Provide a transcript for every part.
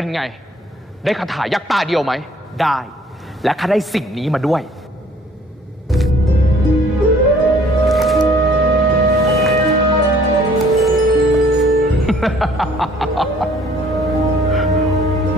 เป็นไง ได้คาถายักษ์ตาเดียวไหม ได้ และข้าได้สิ่งนี้มาด้วย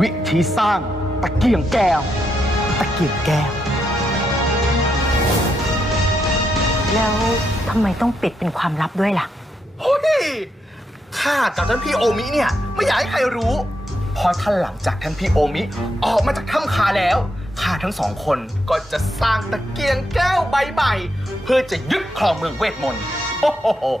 วิธีสร้างตะเกียงแก้ว ตะเกียงแก้ว แล้วทำไมต้องปิดเป็นความลับด้วยล่ะ เฮ้ยข้ากับท่านพี่โอมิเนี่ย ไม่อยากให้ใครรู้ เพราะท่านหลังจากท่านพี่โอมิ ออกมาจากถ้ำคาแล้วข้าทั้งสองคนก็จะสร้างตะเกียงแก้วใบใหม่เพื่อจะยึดครองเมืองเวทมนต์โอ้โห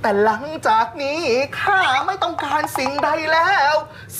แต่หลังจากนี้ข้าไม่ต้องการสิ่งใดแล้ว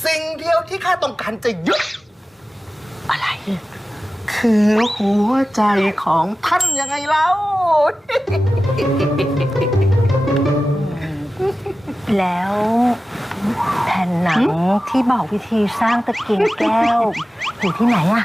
สิ่งเดียวที่ข้าต้องการจะยึดอะไร คือหัวใจของท่านยังไงเล่าแล้ว แผ่นหนังที่บอกวิธีสร้างตะเกียงแก้ว อยู่ที่ไหนอะ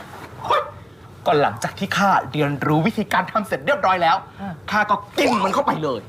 ก็หลังจากที่ข้าเรียนรู้วิธีการทำเสร็จเรียบร้อยแล้วอ่าข้าก็กินมันเข้าไปเลย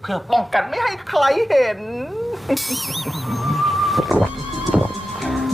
เพื่อป้องกันไม่ให้ใครเห็น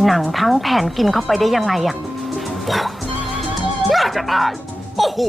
หนังทั้งแผ่นกินเข้าไปได้ยังไงอะน่าจะตาย โอ้โห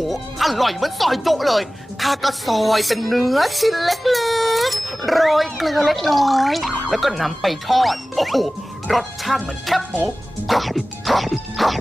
อร่อยเหมือนซอยโจ๊ะเลย ข้าก็ซอยเป็นเนื้อชิ้นเล็กๆ โรยเกลือเล็กน้อย แล้วก็นำไปทอด โอ้โห รสชาติเหมือนแคบหมูกรอบกรอบกรอบ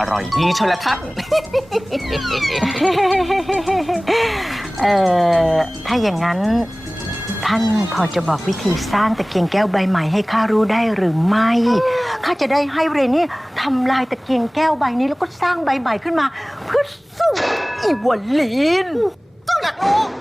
อร่อยดีเชยวละท่าน เอ่อ ถ้าอย่างนั้นท่านพอจะบอกวิธีสร้างตะเกียงแก้วใบใหม่ให้ข้ารู้ได้หรือไม่ ข้าจะได้ให้เรนนี่ทำลายตะเกียงแก้วใบนี้แล้วก็สร้างใบใหม่ขึ้นมา เพื่อสู้อีวลีนเจ้าอยากรู้อย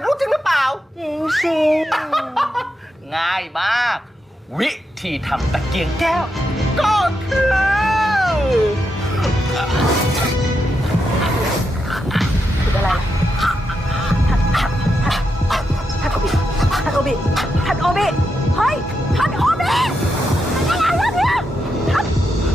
ากรู้จริงหรือเปล่า จริงสิง่ายมาก วิธีทำตะเกียงแก้ว ก็คือ คืออะไรท่านโอบิท่านโอบิท่านโอบิเฮ้ยท่านโอบิอะไรวะเนี่ยท่าน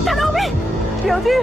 ท่านโอบิเดี๋ยวที่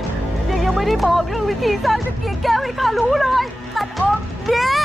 ยังยังไม่ได้บอกเรื่องวิธีสร้างตะเกียงแก้วให้ข้ารู้เลยท่านโอบิ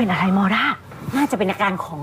เป็นอะไรมอร่า น่าจะเป็นอาการของ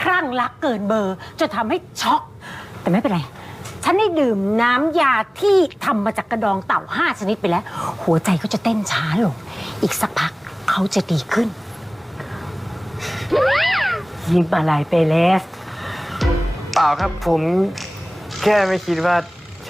คลั่งรักเกินเบอร์จะทำให้ช็อก แต่ไม่เป็นไร ฉันได้ดื่มน้ำยาที่ทำมาจากกระดองเต่าห้าชนิดไปแล้ว หัวใจก็จะเต้นช้าลง อีกสักพักเขาจะดีขึ้น ยิ้มอะไรไปเลส เปล่าครับผมแค่ไม่คิดว่า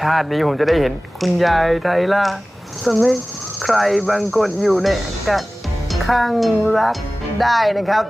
ชาตินี้ผมจะได้เห็นคุณยายไทล่าทำให้ใครบางคนอยู่ในอากาศ ข้างรักได้นะครับ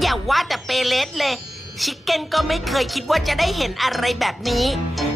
อย่าว่าแต่เปเลสเลย ชิคเก้นก็ไม่เคยคิดว่าจะได้เห็นอะไรแบบนี้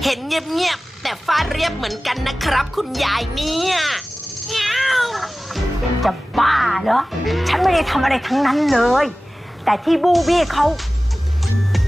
เห็นเงียบๆ แต่ฟาดเรียบเหมือนกันนะครับ คุณยายเนี่ยเงี้ยวจะบ้าเหรอ ฉันไม่ได้ทำอะไรทั้งนั้นเลย แต่ที่บูบี้เขา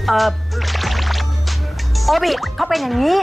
เอ่อโอบิเขาเป็นอย่างนี้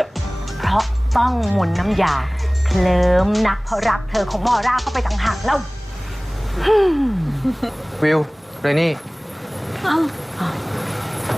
เพราะต้องหมุนน้ำยา เคลิ้มนักเพราะรักเธอของมอร่าเข้าไปต่างหากแล้ว วิวเรนนี่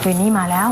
วินนี่มาแล้ว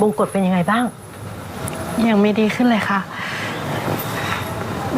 บงกฎเป็นยังไงบ้าง ยังไม่ดีขึ้นเลยค่ะ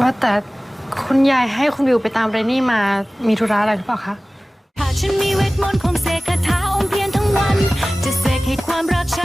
ว่าแต่คุณยายให้คุณวิวไปตามเรนนี่มามีธุระอะไรหรือเปล่าคะหาฉันมีเวทมนต์ของเสกคาถาอมเพียนทั้งวัน จะเสกให้ความรักฉัน